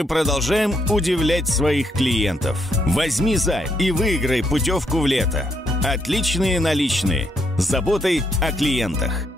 Мы продолжаем удивлять своих клиентов. Возьми за и выиграй путевку в лето. Отличные наличные. С заботой о клиентах.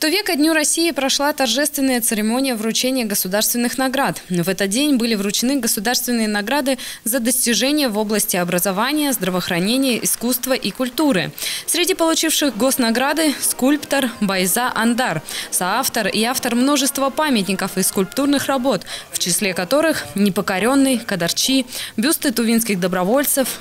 Туве ко Дню России прошла торжественная церемония вручения государственных наград. В этот день были вручены государственные награды за достижения в области образования, здравоохранения, искусства и культуры. Среди получивших госнаграды – скульптор Байза Андар, соавтор и автор множества памятников и скульптурных работ, в числе которых «Непокоренный», «Кадарчи», бюсты тувинских добровольцев,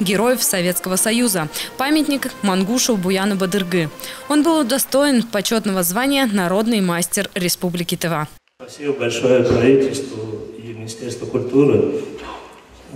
героев Советского Союза, памятник Мангушу Буяну Бадыргы. Он был удостоен почетного звания народный мастер Республики Тыва. Спасибо большое правительству и Министерству культуры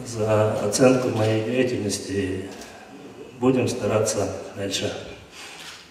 за оценку моей деятельности. Будем стараться дальше.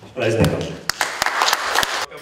С праздником!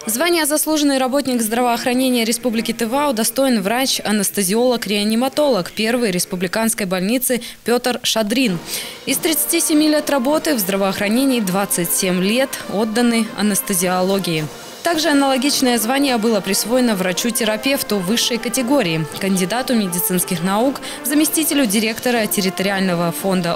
Звание «Заслуженный работник здравоохранения Республики Тыва» удостоен врач-анестезиолог-реаниматолог первой республиканской больницы Петр Шадрин. Из 37 лет работы в здравоохранении 27 лет отданы анестезиологии. Также аналогичное звание было присвоено врачу-терапевту высшей категории, кандидату медицинских наук, заместителю директора территориального фонда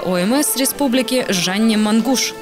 ОМС Республики Жанне Мангуш.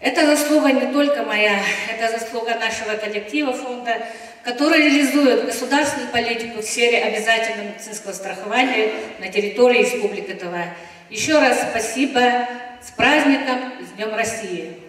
Это заслуга не только моя, это заслуга нашего коллектива фонда, который реализует государственную политику в сфере обязательного медицинского страхования на территории Республики Тыва. Еще раз спасибо, с праздником, с Днем России!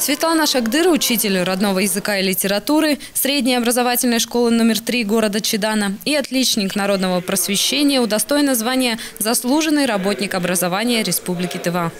Светлана Шагдыр, учитель родного языка и литературы средней образовательной школы номер 3 города Чедана и отличник народного просвещения, удостоена звания «Заслуженный работник образования Республики Тыва».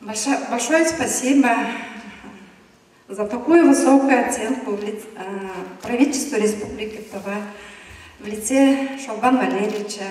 Большое, большое спасибо за такую высокую оценку э, правительству Республики Тыва в лице Шалбан Валерьевича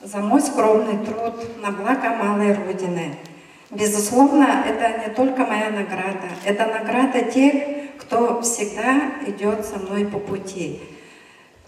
за мой скромный труд на благо малой Родины – Безусловно, это не только моя награда, это награда тех, кто всегда идет со мной по пути.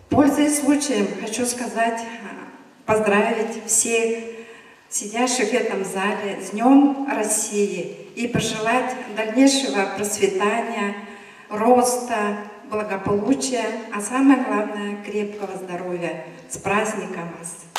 Пользуясь случаем, хочу сказать, поздравить всех сидящих в этом зале с Днем России и пожелать дальнейшего процветания, роста, благополучия, а самое главное, крепкого здоровья. С праздником вас!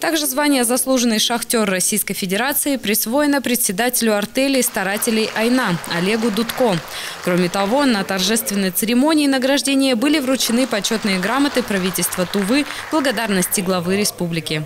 Также звание «Заслуженный шахтер Российской Федерации» присвоено председателю артели старателей «Айна» Олегу Дудко. Кроме того, на торжественной церемонии награждения были вручены почетные грамоты правительства Тувы благодарности главы республики.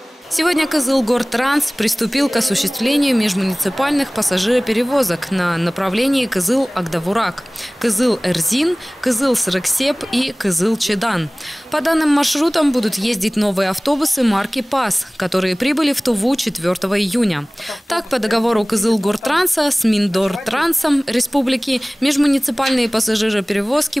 Сегодня Кызылгортранс приступил к осуществлению межмуниципальных пассажироперевозок на направлении Кызыл-Агдавурак, Кызыл-Эрзин, Кызыл-Срексеп и Кызыл-Чедан. По данным маршрутам будут ездить новые автобусы марки ПАС, которые прибыли в Туву 4 июня. Так, по договору Кызылгортранса с Миндортрансом республики межмуниципальные пассажироперевозки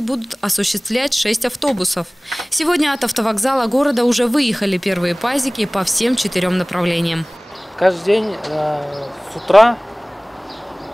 будут осуществлять 6 автобусов. Сегодня от автовокзала города уже выехали первые пазики по всем четырем направлениям. Каждый день э, с утра,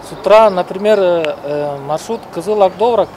с утра, например, э, маршрут Кызыл-Агдоврак,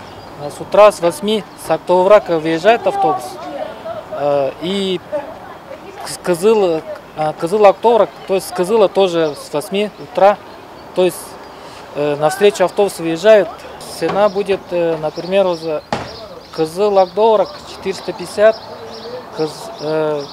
э, с утра с 8 с Агдоврака выезжает автобус. Э, и с Кызыл, э, Кызыл-Агдоврак, то есть с Кызыла тоже с 8 утра, то есть э, навстречу автобус выезжает. Цена будет, э, например, Кызыл-Агдоврак 450, Кыз, э,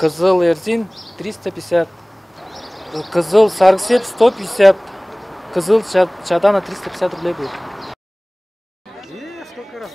Кызыл Эрзин 350, Кызыл Саргсеп 150, Кызыл Чадана 350 рублей будет.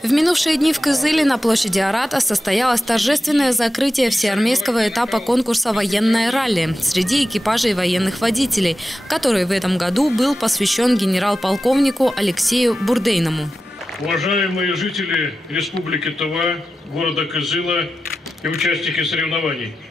В минувшие дни в Кызыле на площади Арата состоялось торжественное закрытие всеармейского этапа конкурса «Военное ралли» среди экипажей военных водителей, который в этом году был посвящен генерал-полковнику Алексею Бурдейному. Уважаемые жители Республики Тыва, города Кызыла и участники соревнований –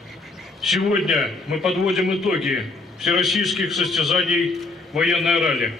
Сегодня мы подводим итоги всероссийских состязаний военной ралли.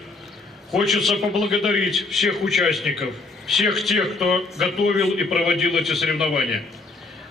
Хочется поблагодарить всех участников, всех тех, кто готовил и проводил эти соревнования.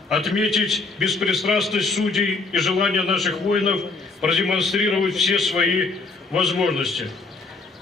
Отметить беспристрастность судей и желание наших воинов продемонстрировать все свои возможности.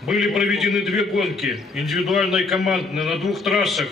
Были проведены две гонки, индивидуальной и командной, на двух трассах,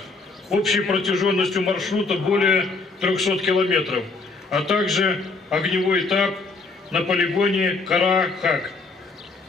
общей протяженностью маршрута более 300 километров, а также огневой этап на полигоне Карахак.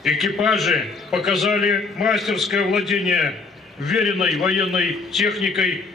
Экипажи показали мастерское владение веренной военной техникой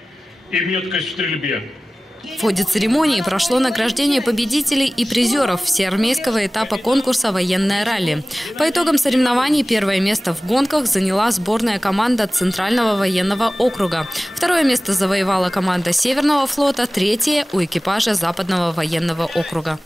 и меткость в стрельбе. В ходе церемонии прошло награждение победителей и призеров всеармейского этапа конкурса «Военное ралли». По итогам соревнований первое место в гонках заняла сборная команда Центрального военного округа. Второе место завоевала команда Северного флота, третье – у экипажа Западного военного округа.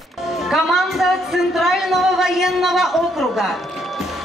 Команда Центрального военного округа.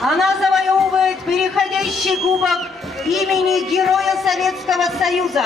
Она завоевывает переходящий кубок имени Героя Советского Союза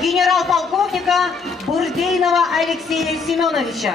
генерал-полковника Бурдейнова Алексея Семеновича.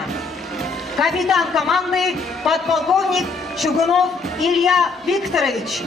Капитан команды подполковник Чугунов Илья Викторович.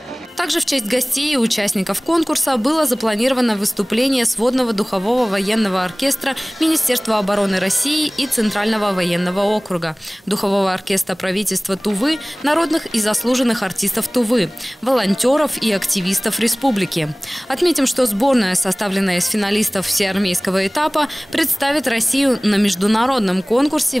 Также в честь гостей и участников конкурса было запланировано выступление сводного духового военного оркестра Министерства обороны России и Центрального военного округа, духового оркестра правительства Тувы, народных и заслуженных артистов Тувы, волонтеров и активистов республики. Отметим, что сборная, составленная из финалистов всеармейского этапа, представит Россию на международном конкурсе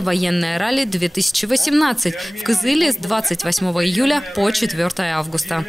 «Военное ралли-2018» в Кызыле с 28 июля по 4 августа.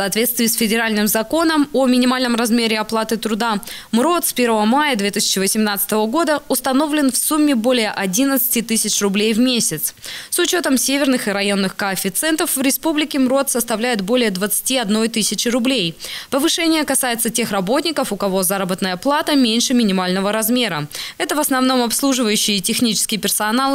Соответствии с федеральным законом о минимальном размере оплаты труда, МРОД с 1 мая 2018 года установлен в сумме более 11 тысяч рублей в месяц. С учетом северных и районных коэффициентов в республике МРОД составляет более 21 тысячи рублей. Повышение касается тех работников, у кого заработная плата меньше минимального размера. Это в основном обслуживающий и технический персонал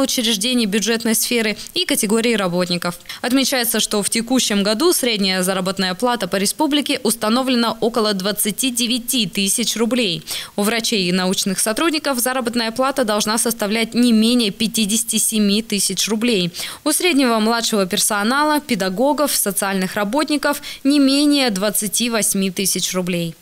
учреждений бюджетной сферы и категории работников. Отмечается, что в текущем году средняя заработная плата зарплата по республике установлена около 29 тысяч рублей. У врачей и научных сотрудников заработная плата должна составлять не менее 57 тысяч рублей. У среднего младшего персонала, педагогов, социальных работников не менее 28 тысяч рублей.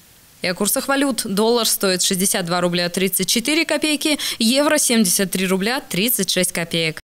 И о курсах валют. Доллар стоит 62 рубля 34 копейки, евро 73 рубля 36 копеек.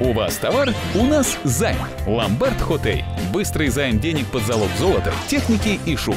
У вас товар, у нас займ. Ломбард Хотей. Быстрый займ денег под залог золота, техники и шуб.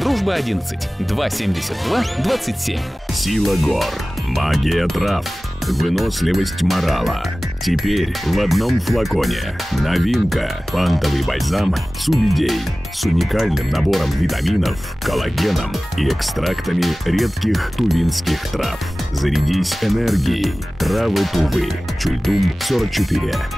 Дружба 11 272 27. Сила гор. Магия трав. Выносливость морала. Теперь в одном флаконе. Новинка. Пантовый бальзам Субидей. С уникальным набором витаминов, коллагеном и экстрактами редких тувинских трав. Зарядись энергией. Травы Тувы. Чультум 44.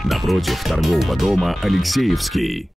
Напротив торгового дома Алексеевский.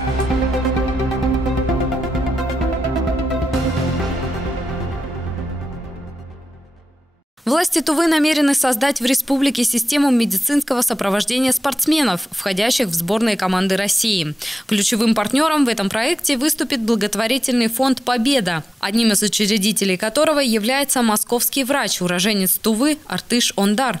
Власти Тувы намерены создать в республике систему медицинского сопровождения спортсменов, входящих в сборные команды России. Ключевым партнером в этом проекте выступит благотворительный фонд «Победа», одним из учредителей которого является московский врач, уроженец Тувы Артыш Ондар.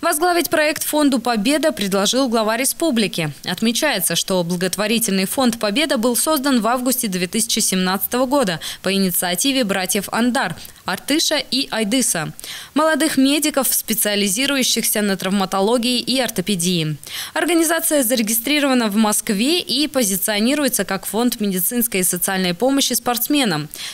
Возглавить проект фонду «Победа» предложил глава республики. Отмечается, что благотворительный фонд «Победа» был создан в августе 2017 года по инициативе братьев Андар, Артыша и Айдыса. Молодых медиков, специализирующихся на травматологии и ортопедии. Организация зарегистрирована в Москве и позиционируется как фонд медицинской и социальной помощи спортсменам.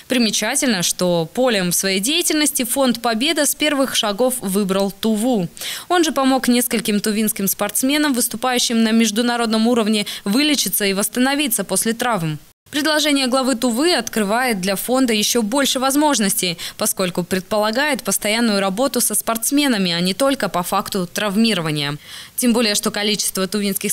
Примечательно, что полем в своей деятельности фонд «Победа» с первых шагов выбрал Туву. Он же помог нескольким тувинским спортсменам, выступающим на международном уровне, вылечиться и восстановиться после травм. Предложение главы Тувы открывает для фонда еще больше возможностей, поскольку предполагает постоянную работу со спортсменами, а не только по факту травмирования. Тем более, что количество тувинских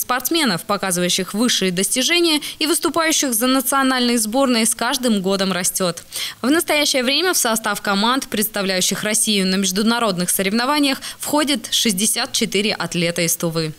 спортсменов, показывающих высшие достижения и выступающих за национальные сборные, с каждым годом растет. В настоящее время в состав команд, представляющих Россию на международных соревнованиях, входит 64 атлета из Тувы.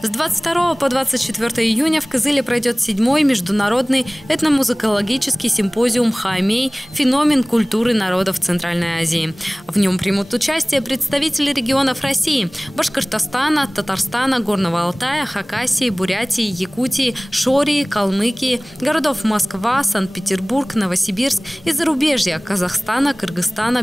С 22 по 24 июня в Кызыле пройдет седьмой международный этномузыкологический симпозиум «Хамей. Феномен культуры народов Центральной Азии». В нем примут участие представители регионов России – Башкортостана, Татарстана, Горного Алтая, Хакасии, Бурятии, Якутии, Шории, Калмыкии, городов Москва, Санкт-Петербург, Новосибирск и зарубежья – Казахстана, Кыргызстана,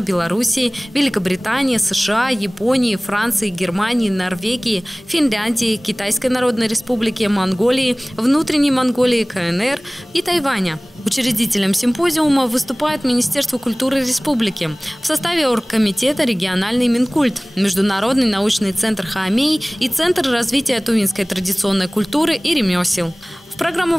Белоруссии, Великобритании, США, Японии, Франции, Германии, Норвегии, Финляндии, Китайской Народной Республики, Монголии, Внутренней Монголии, КНР и Тайваня. Учредителем симпозиума выступает Министерство культуры республики. В составе оргкомитета региональный Минкульт, Международный научный центр Хаамей и Центр развития тувинской традиционной культуры и ремесел. В программу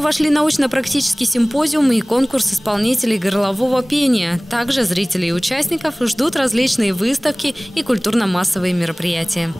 вошли научно-практический симпозиум и конкурс исполнителей горлового пения. Также зрителей и участников ждут различные выставки и культурно-массовые мероприятия.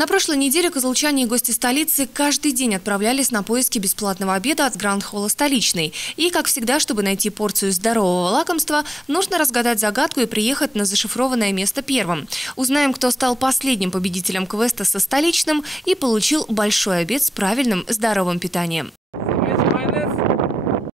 На прошлой неделе казалчане и гости столицы каждый день отправлялись на поиски бесплатного обеда от Гранд-холла столичной. И, как всегда, чтобы найти порцию здорового лакомства, нужно разгадать загадку и приехать на зашифрованное место первым. Узнаем, кто стал последним победителем квеста со столичным и получил большой обед с правильным здоровым питанием.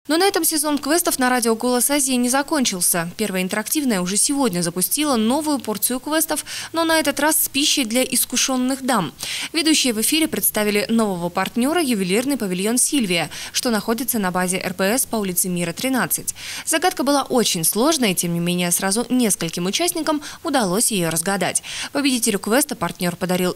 Но на этом сезон квестов на радио «Голос Азии» не закончился. Первая интерактивная уже сегодня запустила новую порцию квестов, но на этот раз с пищей для искушенных дам. Ведущие в эфире представили нового партнера ювелирный павильон «Сильвия», что находится на базе РПС по улице Мира, 13. Загадка была очень сложной, тем не менее сразу нескольким участникам удалось ее разгадать. Победителю квеста партнер подарил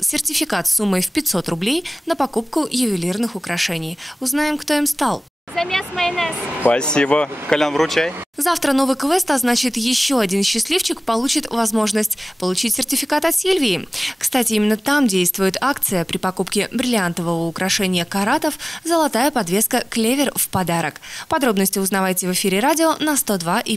сертификат суммой в 500 рублей на покупку ювелирных украшений. Узнаем, кто им стал. Замес майонез. Спасибо. Колян, вручай. Завтра новый квест, а значит еще один счастливчик получит возможность получить сертификат от Сильвии. Кстати, именно там действует акция при покупке бриллиантового украшения каратов «Золотая подвеска «Клевер» в подарок». Подробности узнавайте в эфире радио на 102 и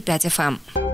5 FM.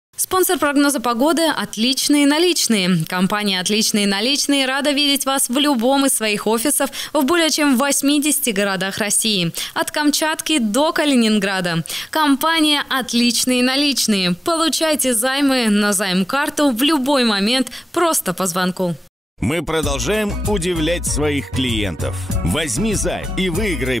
Спонсор прогноза погоды – «Отличные наличные». Компания «Отличные наличные» рада видеть вас в любом из своих офисов в более чем 80 городах России. От Камчатки до Калининграда. Компания «Отличные наличные». Получайте займы на займ-карту в любой момент просто по звонку. Мы продолжаем удивлять своих клиентов. Возьми займ и выиграй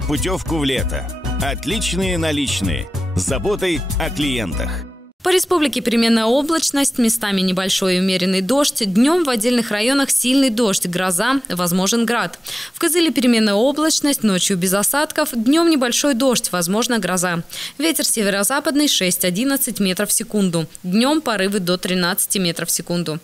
путевку в лето. Отличные наличные. С заботой о клиентах. По республике переменная облачность, местами небольшой и умеренный дождь. Днем в отдельных районах сильный дождь, гроза, возможен град. В Кызыле переменная облачность, ночью без осадков. Днем небольшой дождь, возможно гроза. Ветер северо-западный 6-11 метров в секунду. Днем порывы до 13 метров в секунду.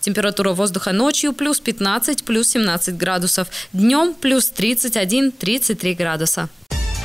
Температура воздуха ночью плюс 15, плюс 17 градусов. Днем плюс 31-33 градуса.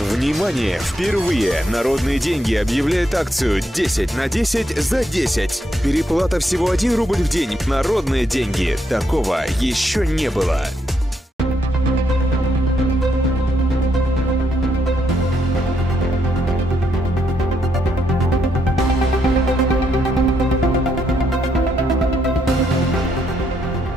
Внимание! Впервые народные деньги объявляют акцию 10 на 10 за 10. Переплата всего 1 рубль в день. Народные деньги. Такого еще не было.